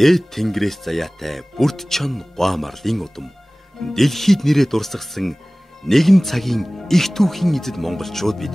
Дээд тэнгэрээс заяатай бүрд чон гоо марлын удам. Дэлхийд нэрээ дурсгасан нэгэн цагийн их түүхийн эзэд монголчууд бид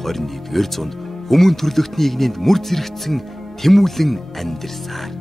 21-р зуунд хүмүүн төрлөختний игнэнд мүр зэрэгцэн тэмүүлэн амьдэрсаар.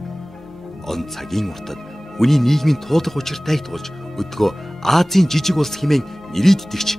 Он цагийн уртад хүний нийгмийн туудах учиртайг туулж өдгөө Азийн жижиг улс хэмээн нэрийддэгч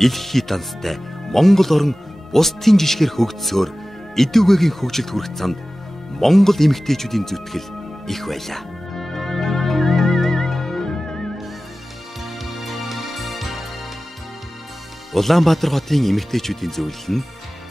дэлхий данстай Монгол орн бусдын жишгээр хөгжсөөр эдүгэгийн хөгжилд хүрэх замд Монгол эмэгтэйчүүдийн зүтгэл их байлаа. Улаанбаатар хотын эмэгтэйчүүдийн зөвлөл нь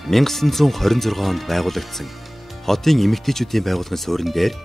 1926 онд байгуулагдсан хотын эмэгтэйчүүдийн байгууллагын суурин дээр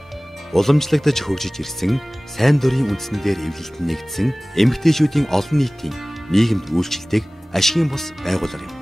уламжлагдаж хөгжиж ирсэн сайн дурын үндснээр эвлэлтэн нэгдсэн эмэгтэйчүүдийн олон нийтийн нийгэмд үйлчлдэг ашигын бус байгууллага юм.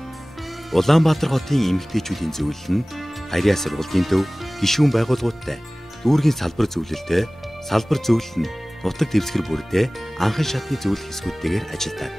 Улаанбаатар хотын эмэгтэйчүүдийн зөвлөл нь харьяа сургуулийн төв гишүүн байгууллагуудтай дүүргийн салбар зөвлөлтөд салбар зөвлөл нь нутаг дэвсгэр бүрдээ анхан шатны зөвлөх хэсгүүдтэйгээр ажилладаг.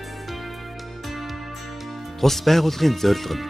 Тус байгууллагын зорилго нь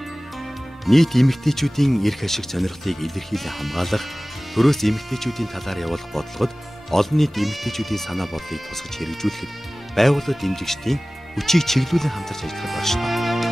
нийт эмэгтэйчүүдийн эрх ашиг сонирхлыг илэрхийлэн хамгаалах төрөөс эмэгтэйчүүдийн талаар явуулах бодлогод олон нийт эмэгтэйчүүдийн санаа бодлыг тусгаж хэрэгжүүлэхэд байгууллага дэмжигчдийн хүчийг чиглүүлэн хамтарч ажиллахад оршдог.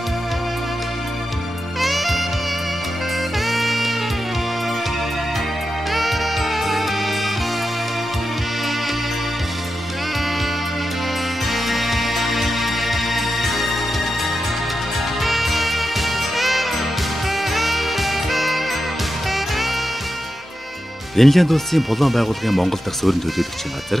Финлянд улсын Булан байгууллагын Монгол дахь суурин төлөөлөгчийн газар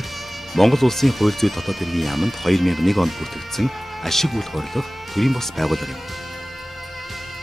Монгол улсын хууль зүйн дотоод хэргийн яамд 2001 онд бүртгэгдсэн ашиг үл хорлох төрийн бос байгууллага юм.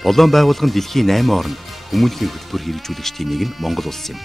Булан байгууллага нь дэлхийн 8 орнд хүмүүнлэгийн хөтөлбөр хэрэгжүүлэгчдийн нэг нь Монгол улс юм.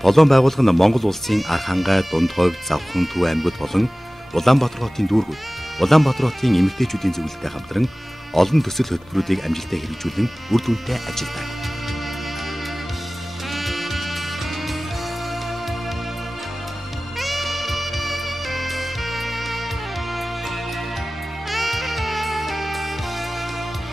Болон байгууллага нь Монгол улсын Архангай, Дундхойд, Завхан, Төв аймагуд болон Улаанбаатар хотын дүүргүүд, Улаанбаатар хотын эмэгтэйчүүдийн зөвлөлтөд хамтран олон төсөл хөтөлбөрүүдийг амжилттай хэрэгжүүлэн үр дүнтэй ажилладаг.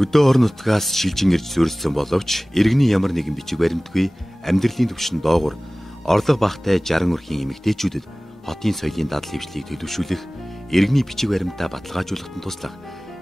Хөдөө орон нутгаас шилжин ирж зүрсэн боловч иргэний ямар нэгэн бичиг баримтгүй амьдралын төвшин доогуур орлого багтай 60 өрхийн эмэгтэйчүүдэд хотын соёлын дадал хөгжлийг төлөвшүүлэх, иргэний бичиг баримтаа баталгаажуулахад туслах,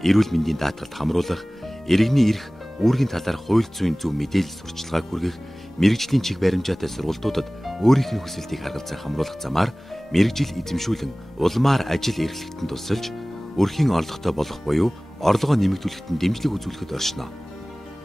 эрүүл мэндийн даатгалд хамруулах, иргэний эрх үүргийн талаар хууль зүйн зөв мэдээлэл сурчлагааг хүргэх, мэрэгжлийн чиг баримжаатай сургалтуудад өөрийнх нь хүсэлтийг харгалзан хамруулах замаар мэрэгжил эзэмшүүлэн улмаар ажил эрхлэхтэн тусалж өрхийн орлоготой болох буюу орлогоо нэмэгдүүлэхэд нь дэмжлэг үзүүлэхэд оршино.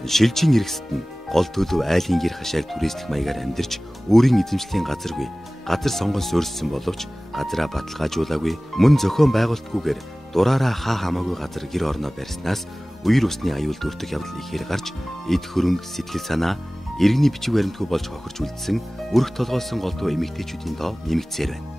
Шилжийн эргэсэд нь гол төлөв айлын гэр хашааг түрээслэх маягаар амьдарч өөрийн эзэмшлийн газаргүй газар сонгон суурьсан боловч газараа баталгаажуулаагүй мөн зохион байгуулалтгүйгээр дураараа хаа хамаагүй газар гэр орноо барьснаас үер усны аюул дүртэх явдал ихээр гарч эд хөрөнгө сэтгэл санаа иргэний бичиг баримтгүй болж хохирч үлдсэн өрх толгойсон голдуу эмэгтэйчүүдийн тоо нэмэгдсээр байна.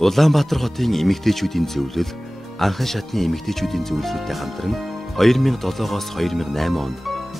Улаанбаатар хотын эмэгтэйчүүдийн зөвлөл анхан шатны эмэгтэйчүүдийн зөвлөлтөд хамтран 2007-оос 2008 онд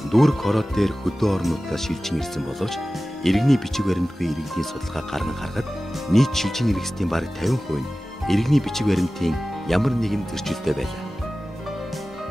дүүрэг хороод дээр хөдөө орон нутгаас шилжин ирсэн боловч иргэний бичиг баримтгүй иргэдийн судалгаа гарган харахад нийт шилжин иргэсдийн бараг 50% нь иргэний бичиг баримтын ямар нэгэн зөрчилтэй байлаа.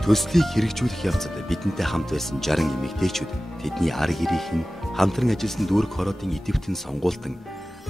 Төслийг хэрэгжүүлэх явцад бидэнтэй хамт байсан 60 эмэгтэйчүүд тэдний ар гэрийнхэн хамтран ажилласан дүүрэг хороодын идэвхтэн сонгуультан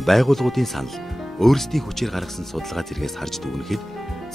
байгууллагуудын санал өөрсдийн хүчээр гаргасан судалгаа зэрэгээс харж дүгнэхэд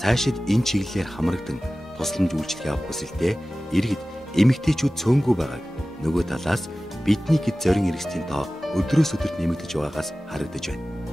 цаашид энэ чиглэлээр хамрагдан тусламж үйлчлэх явах хүсэлтэд иргэд эмэгтэйчүүд цөөнгүй байгааг нөгөө талаас бидний хэд зорин эргэсдийн тоо өдрөөс өдөрт нэмэгдэж байгаагаас харагдаж байна.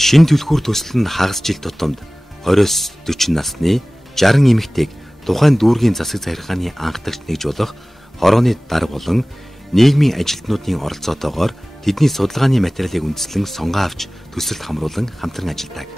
Шин түлхүүр төсөл нь хагас жил тутамд 20-40 насны 60 эмэгтэйг тухайн дүүргийн засаг захиргааны анхдагч нэгж болох хорооны дарга болон нийгмийн ажилтнуудын оролцоотойгоор тэдний судалгааны материалыг үндэслэн сонгоо авч төсөлд хамруулан хамтран ажилладаг.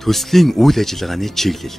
Төслийн үйл ажиллагааны чиглэл.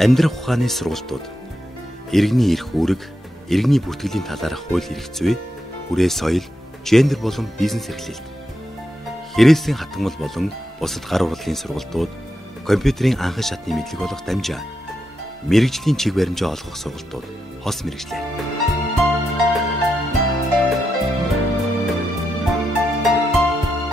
Амьдрах ухааны сургалтууд. Иргэний эрх үүрэг, иргэний бүртгэлийн талаарх хууль эрх зүй, хүрээ соёл, гендер болон бизнес эрхлэлт. Хэрэгслийн хатгамал болон бусад гар урлалын сургалтууд компьютерийн анхан шатны мэдлэг олох дамжаа мэрэгжлийн чиг баримжаа олгох сургалтууд хос мэрэгжлээ.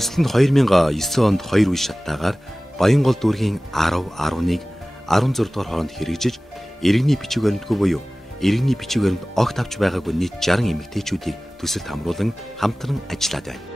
Төсөл нь 2009 онд 2 үе шаттаагаар Баянгол дүүргийн 10, 11, 16 дугаар хооронд хэрэгжиж иргэний бичиг баримтгүй буюу иргэний бичиг баримт огт авч байгаагүй нийт 60 эмэгтэйчүүдийг төсөлд хамруулан хамтран ажиллаад байна.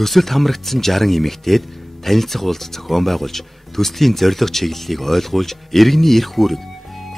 Төсөлд хамрагдсан 60 эмэгтэйд танилцах уулзах зохион байгуулж төслийн зорилго чиглэлийг ойлгуулж иргэний эрх үүрэг,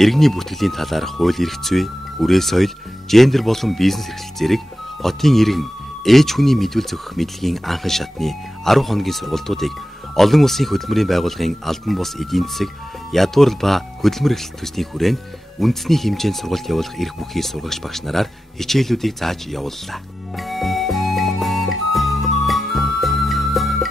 иргэний бүртгэлийн талаарх хууль эрх зүй, хүрээ соёл, гендер болон бизнес эрхлэл зэрэг хотын иргэн ээж хүний мэдүүл зохих мэдлэгийн анхан шатны 10 хоногийн сургалтуудыг олон улсын хөдөлмөрийн байгууллагын албан бус эдийн засаг, ядуурл ба хөдөлмөр эрхлэл төсний хүрээнд үндэсний хэмжээнд сургалт явуулах эрх бүхий сургагч багш нараар хичээлүүдийг зааж явууллаа.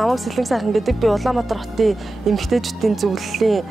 Намайг Сэлэнг сайхан гэдэг би Улаанбаатар хотын эмэгтэйчүүдийн зөвлөлийн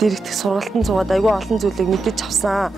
дэрэгдэх сургалтын цугаад айгүй олон зүйлийг мэдэж авсан.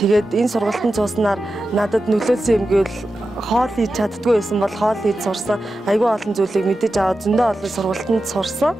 Тэгээд энэ сургалтын цууснаар надад нөлөөлсөн юм гэвэл хоол хийж чаддгүй байсан бол хоол хийж сурсан. Айгүй олон зүйлийг мэдэж аваад зөндөө олон сургалтанд сурсан.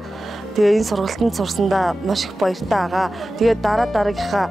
Тэгээ энэ сургалтанд сурсандаа маш их баяртай байгаа. Тэгээд дараа дараагийнхаа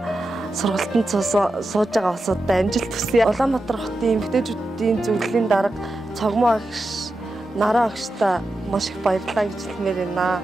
сургалтанд сууж байгаа улсуудад амжилт хүсье. Улаанбаатар хотын эмэгтэйчүүдийн зөвлөлийн дарга цогмоо агш нараа агштай маш их баярлалаа гэж хэлмээр байна.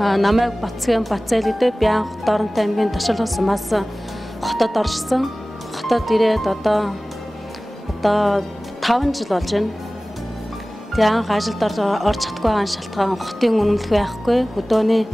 Аа намайг Бацгийн Бацэл гэдэг би анх Доронтой аймгийн Ташил ус мас хотод оршсон. Хотод ирээд одоо одоо 5 жил болж байна. Тэгээ анх ажилд орж чадгүй байгаа шалтгаан хотын үнэмлэх байхгүй. Өдөөний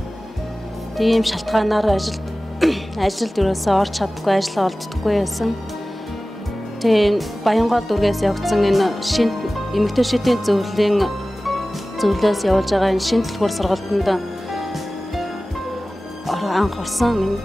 тийм шалтгаанаар ажилд ажилд юусаа орж чаддаггүй, ажил олддоггүй байсан. Тийм Баянгол дүргээс явагдсан энэ шин эмэгтэй шидийн зөвлөлийн зөвлөөс явуулж байгаа энэ шин төлхөр сургалтанд анх орсон.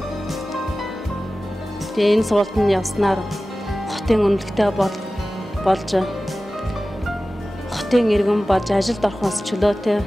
Тэгээ энэ сургалтанд явснаар хотын үнэлэхтэй бол болж хотын иргэн болж ажилд орохоос чөлөөтэй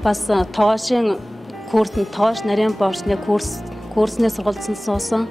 бас тоошин курсд тоош нарийн борсны курс курснээ сургалцсан суусан.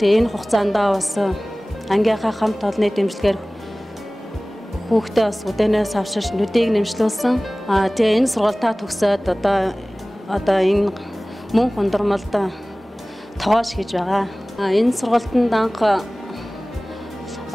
Тэгээ энэ хугацаанд бас ангийнхаа хамт олонны дэмжлэгээр хүүхдээ бас үдэнээс авширч нүдийг нэмшлүүлсэн. Аа тэгээ энэ сургалтаа төгсөөд одоо одоо энэ мөн хундрамалд тоогоош хийж байгаа. Аа энэ сургалтанд анх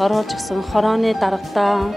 оруулж гисэн хорооны дарагдаа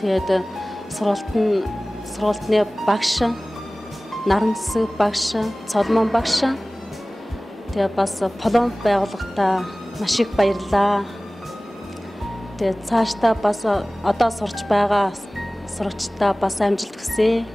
тэгээд сургалт нь сургалтны багш наран засаг багш цолмон багш Тэгээ бас полон байгууллагатаа маш их баярлаа. Тэгээ цаашдаа бас одоо сурч байгаа сурагчдаа бас амжилт хүсье.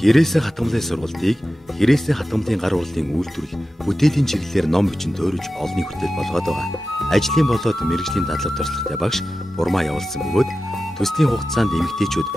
Хэрээсээ хатамлын сургалтыг Хэрээсээ хатамлын гар урлын үйлдвэрлэл бүтээлийн чиглэлээр ном бичэн төөрөж олонний хүртэл болгоод байгаа. Ажлын болоод мэрэгжлийн дадлаг туршлагатай багш бурмаа явуулсан бөгөөд төслийн хугацаанд эмэгтэйчүүд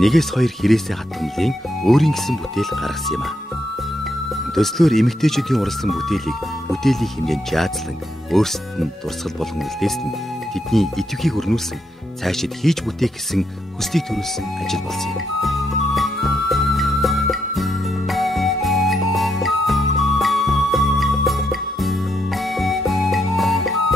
нэгээс хоёр Хэрээсээ хатамлын өөрийн гэсэн бүтээл гаргасан юм а. Төслөөр эмэгтэйчүүдийн уралсан бүтээлийг бүтээлийн хэмжээнд жаазлан өөрсдөд нь дурсгал болгон үлдээсэн нь тэдний идэвхийг өрнүүлсэн цаашид хийж бүтээх гэсэн хүслийг төрүүлсэн ажил болсон юм.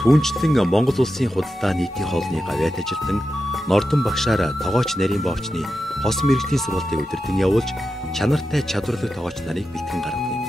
Түүнчлэн Монгол улсын худалдаа нийтийн хоолны гавьяат ажилтан Нордон багшаар тогооч нарийн боовчны хос мэрэгжлийн сургалтыг удирдан явуулж чанартай чадварлаг тогооч нарыг бэлтгэн гаргав.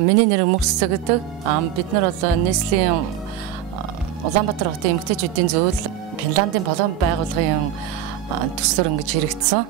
Миний нэр Мөкс гэдэг. Бид нар бол нийслэлийн Улаанбаатар хотын эмэгтэйчүүдийн зөвлөл Финландын болон байгууллагын төслөөр ингэж хэрэгжсэн.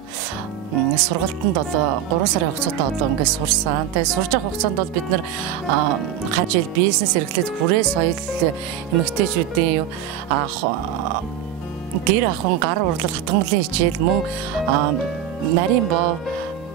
Сургалтанд одоо 3 сарын хугацаатай одоо ингэж сурсан. Тэгээ сурж явах хугацаанд бол бид нар хаж ил бизнес эрхлээд хүрээ соёл эмэгтэйчүүдийн гэр ахын гар урлал хатганглын хичээл мөн нарийн боо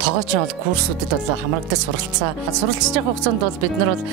тогоочин бол курсүүдэд бол хамрагдаж суралцсан. Суралцж байгаа хугацаанд бол бид нар бол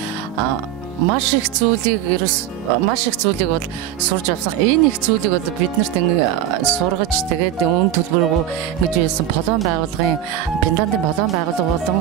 маш их зүйлийг ерөөс маш их зүйлийг бол сурж авсан. Энэ их зүйлийг бол бид нарт ингэ сургаж тэгээд өн төлбөргүй ингэж байсан полон байгууллагын Финландын полон байгууллага болон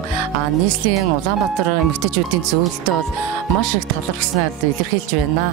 нийслэлийн Улаанбаатар эмэгтэйчүүдийн зөвлөлтөд бол маш их талархснаа илэрхийлж байна.